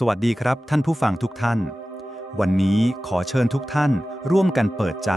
สวัสดีครับท่านผู้ฟังทุกท่าน วันนี้ขอเชิญทุกท่านร่วมกันเปิดใจ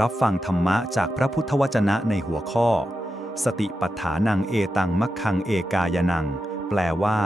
รับฟังธรรมะจากพระพุทธวจนะในหัวข้อ สติปัฏฐานังเอตังมัคคังเอกายนัง แปลว่า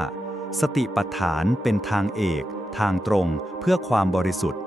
สติปัฏฐานเป็นทางเอก ทางตรงเพื่อความบริสุทธิ์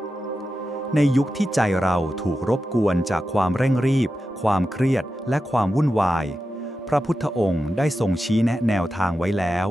ในยุคที่ใจเราถูกรบกวนจากความเร่งรีบ ความเครียดและความวุ่นวาย พระพุทธองค์ได้ทรงชี้แนะแนวทางไว้แล้ว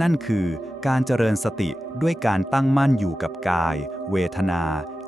นั่นคือการเจริญสติด้วยการตั้งมั่นอยู่กับกาย เวทนา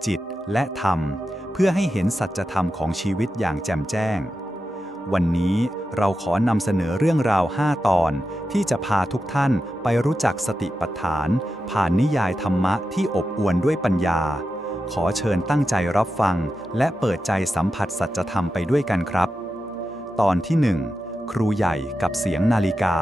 จิต และธรรม เพื่อให้เห็นสัจธรรมของชีวิตอย่างแจ่มแจ้ง วันนี้เราขอนำเสนอเรื่องราว 5 ตอน ที่จะพาทุกท่านไปรู้จักสติปัฏฐาน ผ่านนิยายธรรมะที่อบอวลด้วยปัญญา ขอเชิญตั้งใจรับฟัง และเปิดใจสัมผัสสัจธรรมไปด้วยกันครับ ตอนที่ 1 ครูใหญ่กับเสียงนาฬิกา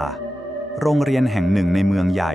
โรงเรียนแห่งหนึ่งในเมืองใหญ่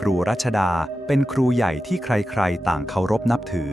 ครูรัชดาเป็นครูใหญ่ที่ใครๆ ต่างเคารพนับถือ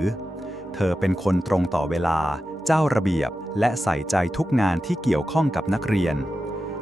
เธอเป็นคนตรงต่อเวลา เจ้าระเบียบ และใส่ใจทุกงานที่เกี่ยวข้องกับนักเรียน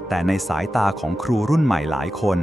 แต่ในสายตาของครูรุ่นใหม่หลายคน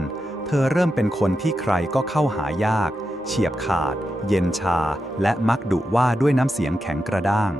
เธอเริ่มเป็นคนที่ใครก็เข้าหายาก เฉียบขาด เย็นชา และมักดุว่าด้วยน้ำเสียงแข็งกระด้าง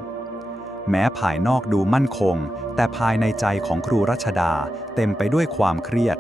แม้ภายนอกดูมั่นคง แต่ภายในใจของครูรัชดาเต็มไปด้วยความเครียด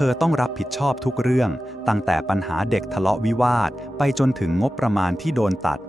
เธอต้องรับผิดชอบทุกเรื่อง ตั้งแต่ปัญหาเด็กทะเลาะวิวาท ไปจนถึงงบประมาณที่โดนตัด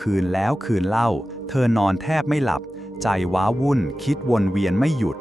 คืนแล้วคืนเล่า เธอนอนแทบไม่หลับ ใจว้าวุ่น คิดวนเวียนไม่หยุด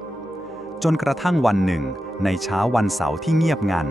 จนกระทั่งวันหนึ่ง ในเช้าวันเสาร์ที่เงียบงัน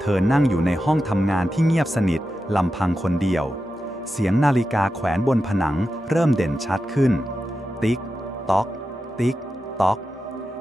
เธอนั่งอยู่ในห้องทำงานที่เงียบสนิทลำพังคนเดียว เสียงนาฬิกาแขวนบนผนังเริ่มเด่นชัดขึ้น ติ๊ก ต๊อก ติ๊ก ต๊อก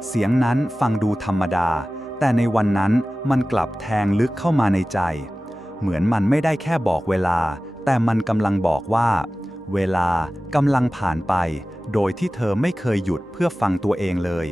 เสียงนั้นฟังดูธรรมดา แต่ในวันนั้นมันกลับแทงลึกเข้ามาในใจ เหมือนมันไม่ได้แค่บอกเวลา แต่มันกำลังบอกว่า เวลากำลังผ่านไป โดยที่เธอไม่เคยหยุดเพื่อฟังตัวเองเลย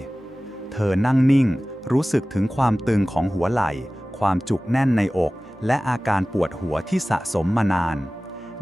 เธอนั่งนิ่ง รู้สึกถึงความตึงของหัวไหล่ ความจุกแน่นในอก และอาการปวดหัวที่สะสมมานาน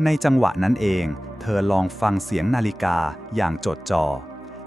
ในจังหวะนั้นเอง เธอลองฟังเสียงนาฬิกาอย่างจดจอ่อ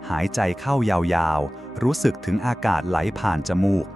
หายใจเข้ายาวๆ รู้สึกถึงอากาศไหลผ่านจมูก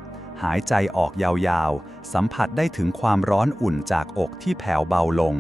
หายใจออกยาวๆ สัมผัสได้ถึงความร้อนอุ่นจากอกที่แผ่วเบาลง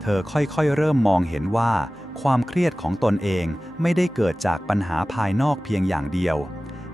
เธอค่อยๆ เริ่มมองเห็นว่า ความเครียดของตนเองไม่ได้เกิดจากปัญหาภายนอกเพียงอย่างเดียว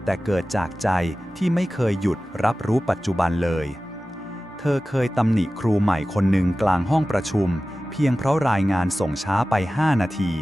แต่เกิดจากใจที่ไม่เคยหยุดรับรู้ปัจจุบันเลย เธอเคยตำหนิครูใหม่คนหนึ่งกลางห้องประชุม เพียงเพราะรายงานส่งช้าไป 5 นาที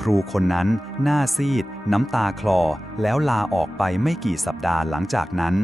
ครูคนนั้นหน้าซีด น้ำตาคลอ แล้วลาออกไปไม่กี่สัปดาห์หลังจากนั้น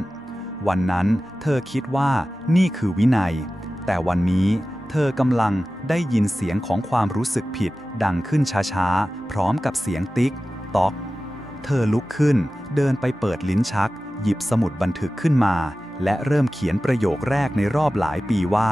วันนั้นเธอคิดว่านี่คือวินัย แต่วันนี้เธอกำลังได้ยินเสียงของความรู้สึกผิดดังขึ้นช้าๆ พร้อมกับเสียงติ๊ก ต๊อก เธอลุกขึ้น เดินไปเปิดลิ้นชัก หยิบสมุดบันทึกขึ้นมา และเริ่มเขียนประโยคแรกในรอบหลายปีว่า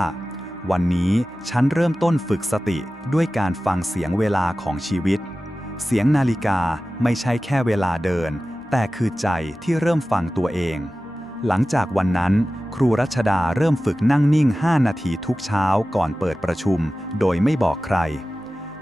วันนี้ฉันเริ่มต้นฝึกสติด้วยการฟังเสียงเวลาของชีวิต เสียงนาฬิกาไม่ใช่แค่เวลาเดิน แต่คือใจที่เริ่มฟังตัวเอง หลังจากวันนั้น ครูรัชดาเริ่มฝึกนั่งนิ่ง 5 นาทีทุกเช้าก่อนเปิดประชุม โดยไม่บอกใคร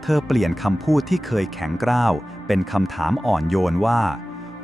เธอเปลี่ยนคำพูดที่เคยแข็งกร้าว เป็นคำถามอ่อนโยนว่า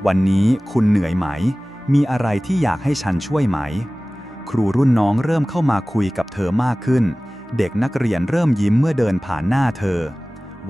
วันนี้คุณเหนื่อยไหม มีอะไรที่อยากให้ฉันช่วยไหม ครูรุ่นน้องเริ่มเข้ามาคุยกับเธอมากขึ้น เด็กนักเรียนเริ่มยิ้มเมื่อเดินผ่านหน้าเธอ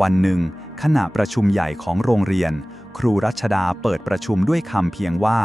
วันหนึ่ง ขณะประชุมใหญ่ของโรงเรียน ครูรัชดาเปิดประชุมด้วยคำเพียงว่า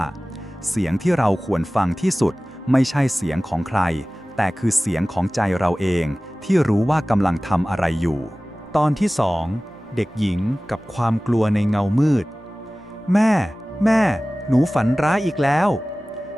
เสียงที่เราควรฟังที่สุดไม่ใช่เสียงของใคร แต่คือเสียงของใจเราเอง ที่รู้ว่ากำลังทำอะไรอยู่ ตอนที่สองเด็กหญิงกับความกลัวในเงามืด แม่ แม่ หนูฝันร้ายอีกแล้ว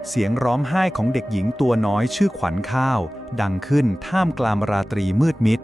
เสียงร้องไห้ของเด็กหญิงตัวน้อยชื่อขวัญข้าว ดังขึ้นท่ามกลางราตรีมืดมิด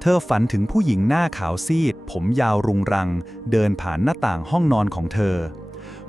เธอฝันถึงผู้หญิงหน้าขาวซีด ผมยาวรุงรัง เดินผ่านหน้าต่างห้องนอนของเธอ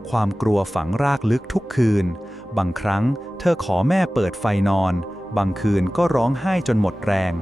ความกลัวฝังรากลึกทุกคืน บางครั้งเธอขอแม่เปิดไฟนอน บางคืนก็ร้องไห้จนหมดแรง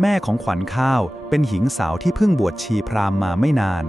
แม่ของขวัญข้าวเป็นหญิงสาวที่เพิ่งบวชชีพราหมณ์มาไม่นาน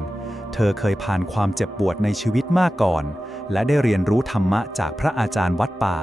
เธอเคยผ่านความเจ็บปวดในชีวิตมาก่อน และได้เรียนรู้ธรรมะจากพระอาจารย์วัดป่า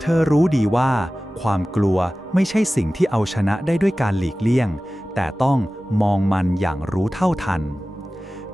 เธอรู้ดีว่า ความกลัวไม่ใช่สิ่งที่เอาชนะได้ด้วยการหลีกเลี่ยง แต่ต้องมองมันอย่างรู้เท่าทัน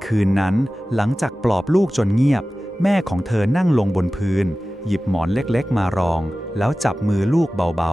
คืนนั้นหลังจากปลอบลูกจนเงียบ แม่ของเธอนั่งลงบนพื้น หยิบหมอนเล็กๆมารอง แล้วจับมือลูกเบา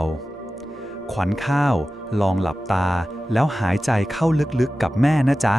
ๆ ขวัญข้าว ลองหลับตา แล้วหายใจเข้าลึกๆกับแม่นะจ๊ะ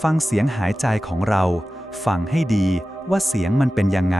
ฟังเสียงหายใจของเรา ฟังให้ดีว่าเสียงมันเป็นยังไง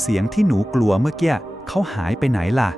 เสียงที่หนูกลัวเมื่อกี้เขาหายไปไหนล่ะ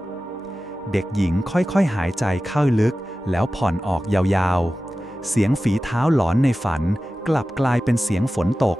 เด็กหญิงค่อยๆหายใจเข้าลึก แล้วผ่อนออกยาวๆ เสียงฝีเท้าหลอนในฝัน กลับกลายเป็นเสียงฝนตก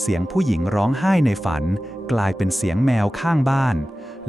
เสียงผู้หญิงร้องไห้ในฝัน กลายเป็นเสียงแมวข้างบ้าน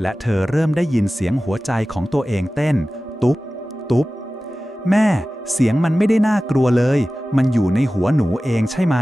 และเธอเริ่มได้ยินเสียงหัวใจของตัวเองเต้น ตุ๊บ ตุ๊บ แม่ เสียงมันไม่ได้น่ากลัวเลย มันอยู่ในหัวหนูเองใช่ไหม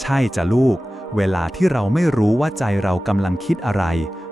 ใช่จ้ะลูก เวลาที่เราไม่รู้ว่าใจเรากำลังคิดอะไร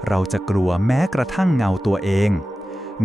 เราจะกลัวแม้กระทั่งเงาตัวเอง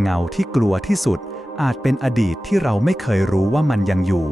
เงาที่กลัวที่สุดอาจเป็นอดีตที่เราไม่เคยรู้ว่ามันยังอยู่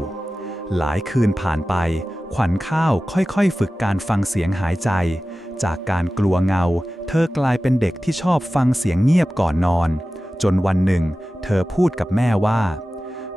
หลายคืนผ่านไป ขวัญข้าวค่อยๆ ฝึกการฟังเสียงหายใจ จากการกลัวเงา เธอกลายเป็นเด็กที่ชอบฟังเสียงเงียบก่อนนอน จนวันหนึ่ง เธอพูดกับแม่ว่า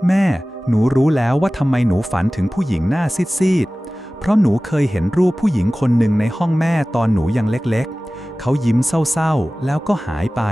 แม่ หนูรู้แล้วว่าทำไมหนูฝันถึงผู้หญิงหน้าซีดๆ เพราะหนูเคยเห็นรูปผู้หญิงคนหนึ่งในห้องแม่ตอนหนูยังเล็กๆ เขายิ้มเศร้าๆ แล้วก็หายไป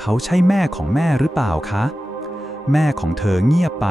เขาใช่แม่ของแม่หรือเปล่าคะ แม่ของเธอเงียบไป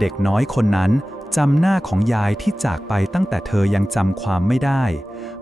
เด็กน้อยคนนั้นจำหน้าของยายที่จากไปตั้งแต่เธอยังจำความไม่ได้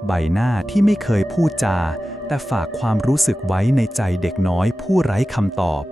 ใบหน้าที่ไม่เคยพูดจา แต่ฝากความรู้สึกไว้ในใจเด็กน้อยผู้ไร้คำตอบ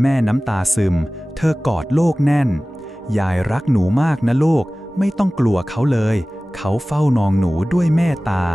แม่น้ำตาซึม เธอกอดโลกแน่น ยายรักหนูมากนะโลก ไม่ต้องกลัวเขาเลย เขาเฝ้านองหนูด้วยแม่ตา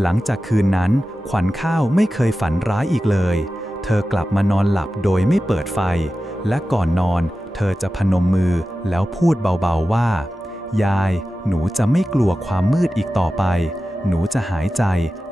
หลังจากคืนนั้น ขวัญข้าวไม่เคยฝันร้ายอีกเลย เธอกลับมานอนหลับโดยไม่เปิดไฟ และก่อนนอน เธอจะพนมมือแล้วพูดเบาๆว่า ยาย หนูจะไม่กลัวความมืดอีกต่อไป หนูจะหายใจ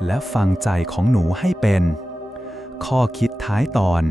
และฟังใจของหนูให้เป็น ข้อคิดท้ายตอน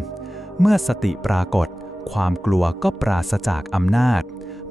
เมื่อสติปรากฏ ความกลัวก็ปราศจากอำนาจ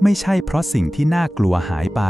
ไม่ใช่เพราะสิ่งที่น่ากลัวหายไป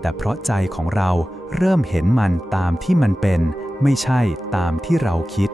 แต่เพราะใจของเราเริ่มเห็นมันตามที่มันเป็น ไม่ใช่ตามที่เราคิด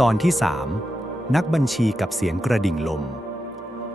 ตอนที่ 3 นักบัญชีกับเสียงกระดิ่งลม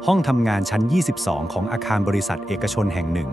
ห้องทำงานชั้น 22 ของอาคารบริษัทเอกชนแห่งหนึ่ง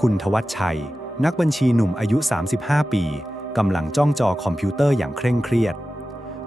คุณทวัชชัย นักบัญชีหนุ่มอายุ 35 ปีกำลังจ้องจอคอมพิวเตอร์อย่างเคร่งเครียด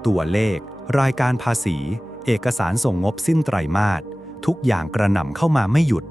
ตัวเลข รายการภาษี เอกสารส่งงบสิ้นไตรมาสทุกอย่างกระหน่ำเข้ามาไม่หยุด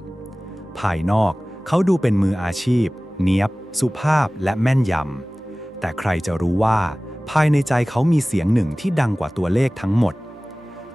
ภายนอกเขาดูเป็นมืออาชีพ เนียบ สุภาพและแม่นยำ แต่ใครจะรู้ว่า ภายในใจเขามีเสียงหนึ่งที่ดังกว่าตัวเลขทั้งหมด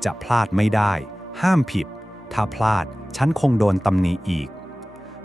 จะพลาดไม่ได้ ห้ามผิด ถ้าพลาดฉันคงโดนตำหนิอีก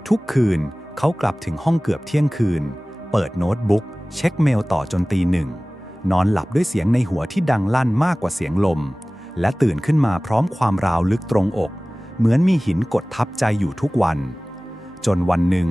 ทุกคืนเขากลับถึงห้องเกือบเที่ยงคืน เปิดโน้ตบุ๊ก เช็คเมลต่อจนตีหนึ่ง นอนหลับด้วยเสียงในหัวที่ดังลั่นมากกว่าเสียงลม และตื่นขึ้นมาพร้อมความราวลึกตรงอก เหมือนมีหินกดทับใจอยู่ทุกวัน จนวันหนึ่ง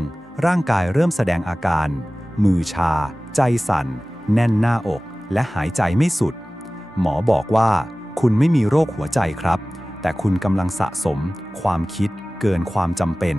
ร่างกายเริ่มแสดงอาการ มือชา ใจสั่น แน่นหน้าอก และหายใจไม่สุด หมอบอกว่า คุณไม่มีโรคหัวใจครับ แต่คุณกำลังสะสม ความคิดเกินความจำเป็น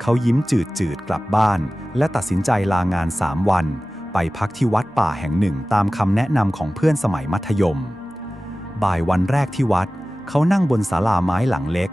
เขายิ้มจืดๆ กลับบ้าน และตัดสินใจลางาน3วัน ไปพักที่วัดป่าแห่งหนึ่งตามคำแนะนำของเพื่อนสมัยมัธยม บ่ายวันแรกที่วัด เขานั่งบนศาลาไม้หลังเล็ก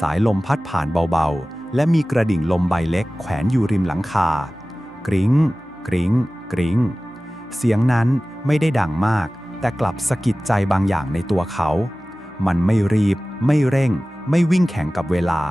สายลมพัดผ่านเบาๆ และมีกระดิ่งลมใบเล็ก แขวนอยู่ริมหลังคา กริง้ง กริง้ง กริง้ง เสียงนั้นไม่ได้ดังมาก แต่กลับสะกิดใจบางอย่างในตัวเขา มันไม่รีบ ไม่เร่ง ไม่วิ่งแข่งกับเวลา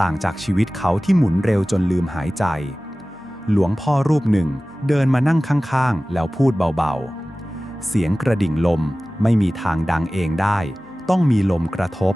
ต่างจากชีวิตเขาที่หมุนเร็วจนลืมหายใจ หลวงพ่อรูปหนึ่งเดินมานั่งข้างๆ แล้วพูดเบาๆ เสียงกระดิ่งลมไม่มีทางดังเองได้ ต้องมีลมกระทบ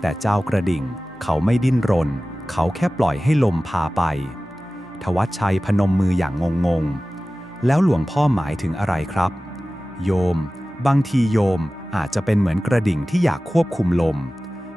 แต่เจ้ากระดิ่งเขาไม่ดิ้นรน เขาแค่ปล่อยให้ลมพาไป ทวัชชัยพนมมืออย่างงงๆ แล้วหลวงพ่อหมายถึงอะไรครับ โยม บางทีโยมอาจจะเป็นเหมือนกระดิ่งที่อยากควบคุมลม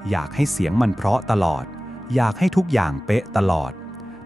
อยากให้เสียงมันเพราะตลอด อยากให้ทุกอย่างเป๊ะตลอด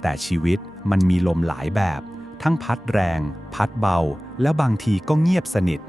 แต่ชีวิตมันมีลมหลายแบบ ทั้งพัดแรง พัดเบา แล้วบางทีก็เงียบสนิท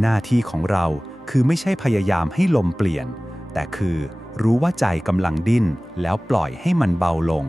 หน้าที่ของเราคือไม่ใช่พยายามให้ลมเปลี่ยน แต่คือรู้ว่าใจกำลังดิ้น แล้วปล่อยให้มันเบาลง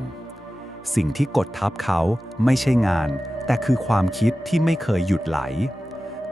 สิ่งที่กดทับเขาไม่ใช่งาน แต่คือความคิดที่ไม่เคยหยุดไหล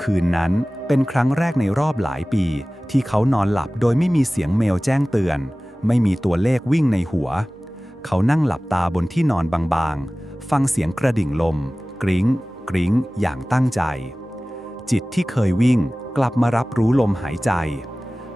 คืนนั้นเป็นครั้งแรกในรอบหลายปี ที่เขานอนหลับโดยไม่มีเสียงเมลแจ้งเตือน ไม่มีตัวเลขวิ่งในหัว เขานั่งหลับตาบนที่นอนบางๆ ฟังเสียงกระดิ่งลม กริ้ง กริ้ง อย่างตั้งใจ จิตที่เคยวิ่งกลับมารับรู้ลมหายใจ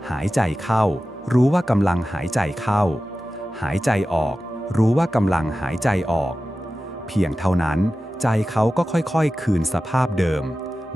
หายใจเข้า รู้ว่ากำลังหายใจเข้า หายใจออก รู้ว่ากำลังหายใจออก เพียงเท่านั้นใจเขาก็ค่อยๆ คืนสภาพเดิม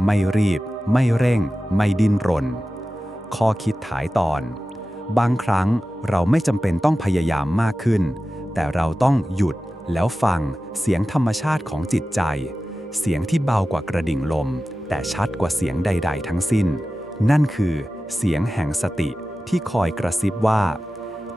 ไม่รีบ ไม่เร่ง ไม่ดิ้นรน ข้อคิดถ่ายตอน บางครั้งเราไม่จำเป็นต้องพยายามมากขึ้น แต่เราต้องหยุดแล้วฟังเสียงธรรมชาติของจิตใจ เสียงที่เบากว่ากระดิ่งลม แต่ชัดกว่าเสียงใด ๆ ทั้งสิ้น นั่นคือเสียงแห่งสติที่คอยกระซิบว่า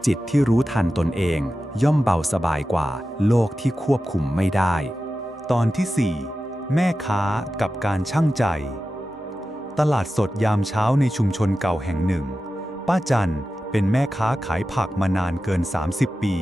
จิตที่รู้ทันตนเองย่อมเบาสบายกว่าโลกที่ควบคุมไม่ได้ ตอนที่ 4 แม่ค้ากับการช่างใจ ตลาดสดยามเช้าในชุมชนเก่าแห่งหนึ่ง ป้าจันเป็นแม่ค้าขายผักมานานเกิน 30 ปี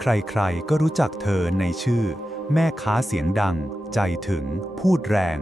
ใครๆ ก็รู้จักเธอในชื่อ แม่ค้าเสียงดัง ใจถึง พูดแรง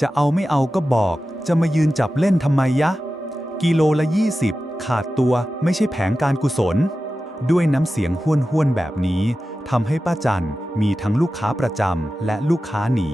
จะเอาไม่เอาก็บอก จะมายืนจับเล่นทำไมยะ กิโลละ 20 ขาดตัวไม่ใช่แผงการกุศล ด้วยน้ำเสียงห้วนห้วนๆแบบนี้ทำให้ป้าจันมีทั้งลูกค้าประจำและลูกค้าหนี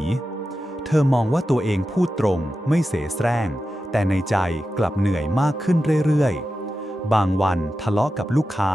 เธอมองว่าตัวเองพูดตรงไม่เสแสร้ง แต่ในใจกลับเหนื่อยมากขึ้นเรื่อยๆ บางวันทะเลาะกับลูกค้า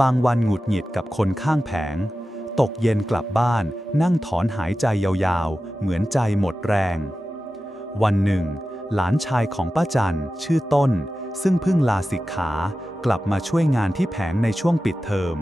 บางวันหงุดหงิดกับคนข้างแผง ตกเย็นกลับบ้านนั่งถอนหายใจยาวๆ เหมือนใจหมดแรง วันหนึ่ง หลานชายของป้าจันชื่อต้น ซึ่งเพิ่งลาสิกขา กลับมาช่วยงานที่แผงในช่วงปิดเทอม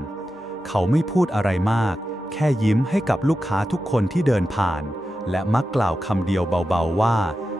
เขาไม่พูดอะไรมาก แค่ยิ้มให้กับลูกค้าทุกคนที่เดินผ่าน และมักกล่าวคำเดียวเบาๆว่า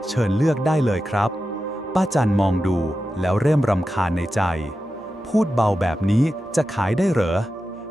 เชิญเลือกได้เลยครับ ป้าจันมองดูแล้วเริ่มรำคาญในใจ พูดเบาแบบนี้จะขายได้เหรอ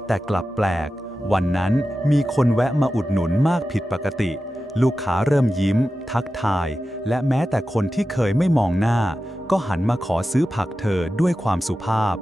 แต่กลับแปลก วันนั้นมีคนแวะมาอุดหนุนมากผิดปกติ ลูกค้าเริ่มยิ้ม ทักทาย และแม้แต่คนที่เคยไม่มองหน้า ก็หันมาขอซื้อผักเธอด้วยความสุภาพ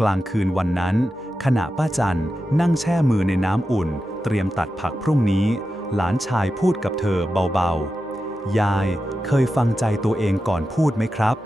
กลางคืนวันนั้น ขณะป้าจันนั่งแช่มือในน้ำอุ่น เตรียมตัดผักพรุ่งนี้ หลานชายพูดกับเธอเบาๆ ยายเคยฟังใจตัวเองก่อนพูดไหมครับ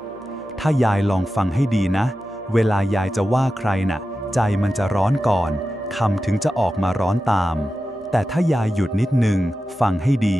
ถ้ายายลองฟังให้ดีนะ เวลายายจะว่าใครน่ะ ใจมันจะร้อนก่อนคำถึงจะออกมาร้อนตาม แต่ถ้ายายหยุดนิดนึง ฟังให้ดี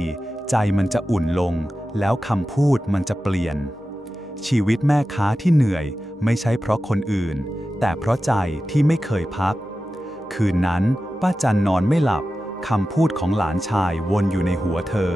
ใจมันจะอุ่นลง แล้วคำพูดมันจะเปลี่ยน ชีวิตแม่ค้าที่เหนื่อย ไม่ใช่เพราะคนอื่น แต่เพราะใจที่ไม่เคยพัก คืนนั้นป้าจันนอนไม่หลับคำพูดของหลานชายวนอยู่ในหัวเธอ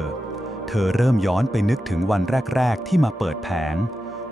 เธอเริ่มย้อนไปนึกถึงวันแรก ๆ ที่มาเปิดแผง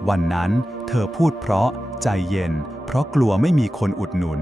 วันนั้นเธอพูดเพราะใจเย็น เพราะกลัวไม่มีคนอุดหนุน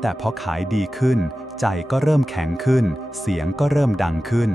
แต่พอขายดีขึ้น ใจก็เริ่มแข็งขึ้น เสียงก็เริ่มดังขึ้น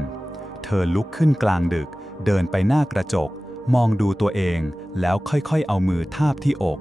เธอลุกขึ้นกลางดึก เดินไปหน้ากระจก มองดูตัวเองแล้วค่อยๆเอามือทาบที่อก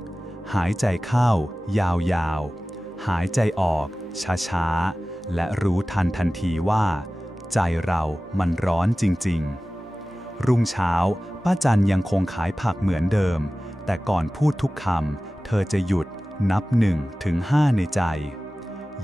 หายใจเข้า ยาวๆ หายใจออก ช้าๆ และรู้ทันทันทีว่า ใจเรามันร้อนจริงๆรุ่งเช้า ป้าจันยังคงขายผักเหมือนเดิม แต่ก่อนพูดทุกคำ เธอจะหยุดนับหนึ่งถึงห้าในใจ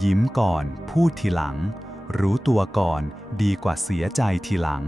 ยิ้มก่อน พูดทีหลัง รู้ตัวก่อนดีกว่าเสียใจทีหลัง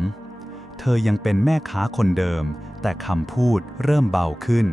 เธอยังเป็นแม่ค้าคนเดิม แต่คำพูดเริ่มเบาขึ้น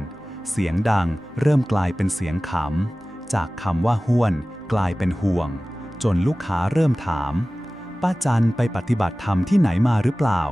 เสียงดังเริ่มกลายเป็นเสียงขำ จากคำว่าห้วนกลายเป็นห่วง จนลูกค้าเริ่มถาม ป้าจันไปปฏิบัติธรรมที่ไหนมาหรือเปล่า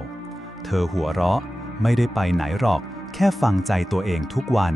เธอหัวเราะไม่ได้ไปไหนหรอก แค่ฟังใจตัวเองทุกวัน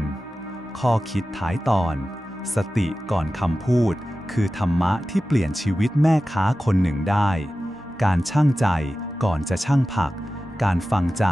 ข้อคิดท้ายตอน สติก่อนคำพูด คือธรรมะที่เปลี่ยนชีวิตแม่ค้าคนหนึ่งได้ การช่างใจก่อนจะช่างผัก การฟังใจ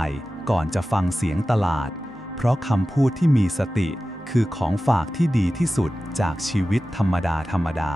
ก่อนจะฟังเสียงตลาด เพราะคำพูดที่มีสติคือของฝากที่ดีที่สุดจากชีวิตธรรมดาธรรมดา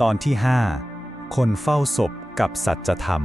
ตอนที่ 5 คนเฝ้าศพกับสัจธรรม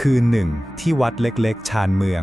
คืนหนึ่งที่วัดเล็กๆ ชานเมือง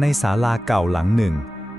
ในศาลาเก่าหลังหนึ่ง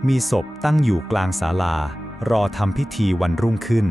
มีศพตั้งอยู่กลางศาลารอทำพิธีวันรุ่งขึ้น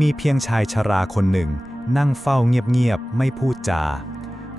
มีเพียงชายชราคนหนึ่ง นั่งเฝ้าเงียบๆ ไม่พูดจา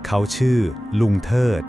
เขาชื่อ ลุงเทิด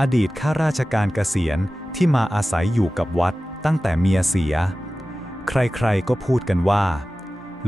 อดีตข้าราชการเกษียณที่มาอาศัยอยู่กับวัดตั้งแต่เมียเสีย ใครๆก็พูดกันว่า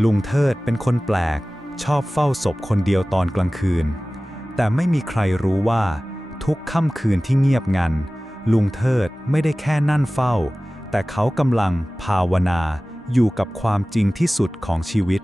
ลุงเทิดเป็นคนแปลก ชอบเฝ้าศพคนเดียวตอนกลางคืน แต่ไม่มีใครรู้ว่า ทุกค่ำคืนที่เงียบงัน ลุงเทิดไม่ได้แค่นั่นเฝ้า แต่เขากำลังภาวนาอยู่กับความจริงที่สุดของชีวิต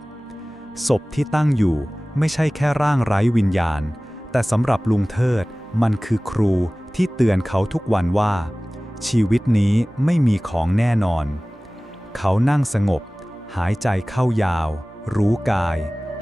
ศพที่ตั้งอยู่ไม่ใช่แค่ร่างไร้วิญญาณ แต่สำหรับลุงเทิดมันคือครูที่เตือนเขาทุกวันว่า ชีวิตนี้ไม่มีของแน่นอน เขานั่งสงบ หายใจเข้ายาว รู้กาย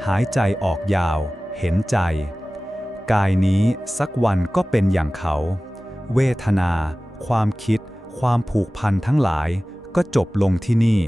หายใจออกยาว เห็นใจ กายนี้สักวันก็เป็นอย่างเขา เวทนา ความคิด ความผูกพันทั้งหลายก็จบลงที่นี่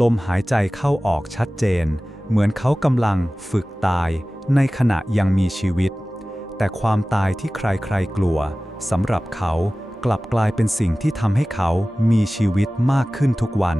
ลมหายใจเข้าออกชัดเจน เหมือนเขากำลังฝึกตายในขณะยังมีชีวิต แต่ความตายที่ใครๆกลัวสำหรับเขากลับกลายเป็นสิ่งที่ทำให้เขามีชีวิตมากขึ้นทุกวัน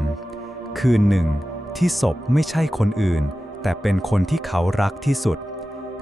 คืนหนึ่ง ที่ศพไม่ใช่คนอื่น แต่เป็นคนที่เขารักที่สุด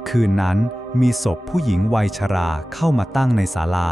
คืนนั้นมีศพผู้หญิงวัยชราเข้ามาตั้งในศาลา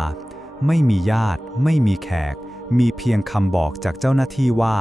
ไม่มีญาติ ไม่มีแขก มีเพียงคำบอกจากเจ้าหน้าที่ว่า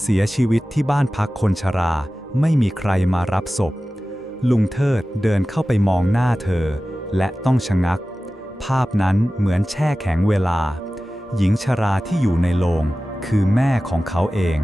เสียชีวิตที่บ้านพักคนชรา ไม่มีใครมารับศพ ลุงเทิดเดินเข้าไปมองหน้าเธอ และต้องชะงัก ภาพนั้นเหมือนแช่แข็งเวลา หญิงชราที่อยู่ในโรงคือแม่ของเขาเอง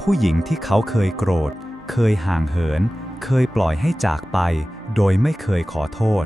ผู้หญิงที่เขาเคยโกรธ เคยห่างเหิน เคยปล่อยให้จากไป โดยไม่เคยขอโทษ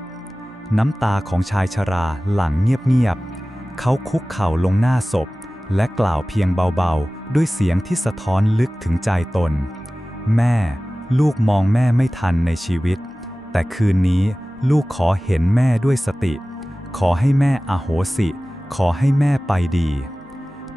น้ำตาของชายชราหลั่งเงียบๆเขาคุกเข่าลงหน้าศพ และกล่าวเพียงเบาๆ ด้วยเสียงที่สะท้อนลึกถึงใจตน แม่ ลูกมองแม่ไม่ทันในชีวิต แต่คืนนี้ลูกขอเห็นแม่ด้วยสติ ขอให้แม่อโหสิ ขอให้แม่ไปดี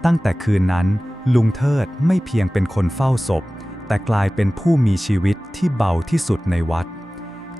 ตั้งแต่คืนนั้น ลุงเทิดไม่เพียงเป็นคนเฝ้าศพ แต่กลายเป็นผู้มีชีวิตที่เบาที่สุดในวัด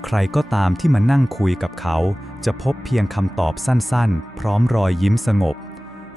ใครก็ตามที่มานั่งคุยกับเขา จะพบเพียงคำตอบสั้นๆ พร้อมรอยยิ้มสงบ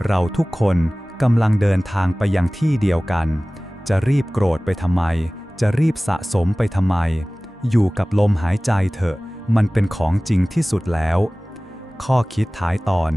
เราทุกคนกำลังเดินทางไปยังที่เดียวกัน จะรีบโกรธไปทำไม จะรีบสะสมไปทำไม อยู่กับลมหายใจเถอะ มันเป็นของจริงที่สุดแล้ว ข้อคิดท้ายตอน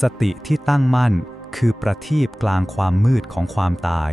สติที่ตั้งมั่นคือประทีปกลางความมืดของความตาย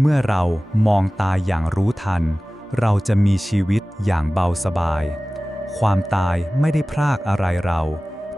เมื่อเรามองตายอย่างรู้ทัน เราจะมีชีวิตอย่างเบาสบาย ความตายไม่ได้พรากอะไรเรา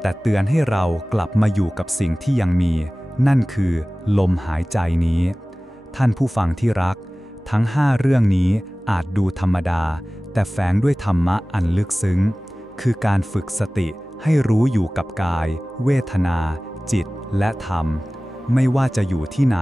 แต่เตือนให้เรากลับมาอยู่กับสิ่งที่ยังมี นั่นคือ ลมหายใจนี้ ท่านผู้ฟังที่รัก ทั้งห้าเรื่องนี้อาจดูธรรมดา แต่แฝงด้วยธรรมะอันลึกซึ้ง คือการฝึกสติให้รู้อยู่กับกาย เวทนา จิต และธรรม ไม่ว่าจะอยู่ที่ไหน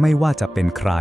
ไม่ว่าจะเป็นใคร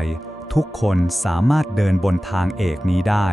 ทุกคนสามารถเดินบนทางเอกนี้ได้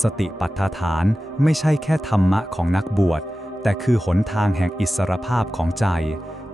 สติปัฏฐฐานไม่ใช่แค่ธรรมะของนักบวช แต่คือหนทางแห่งอิสรภาพของใจ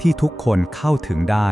ที่ทุกคนเข้าถึงได้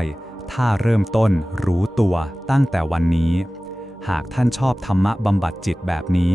ถ้าเริ่มต้นรู้ตัวตั้งแต่วันนี้ หากท่านชอบธรรมะบำบัดจิตแบบนี้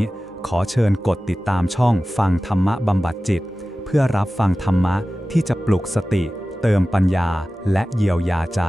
ขอเชิญกดติดตามช่องฟังธรรมะบำบัดจิต เพื่อรับฟังธรรมะที่จะปลุกสติ เติมปัญญาและเยียวยาใจ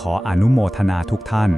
ขออนุโมทนาทุกท่าน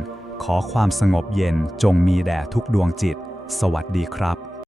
ขอความสงบเย็นจงมีแด่ทุกดวงจิต สวัสดีครับ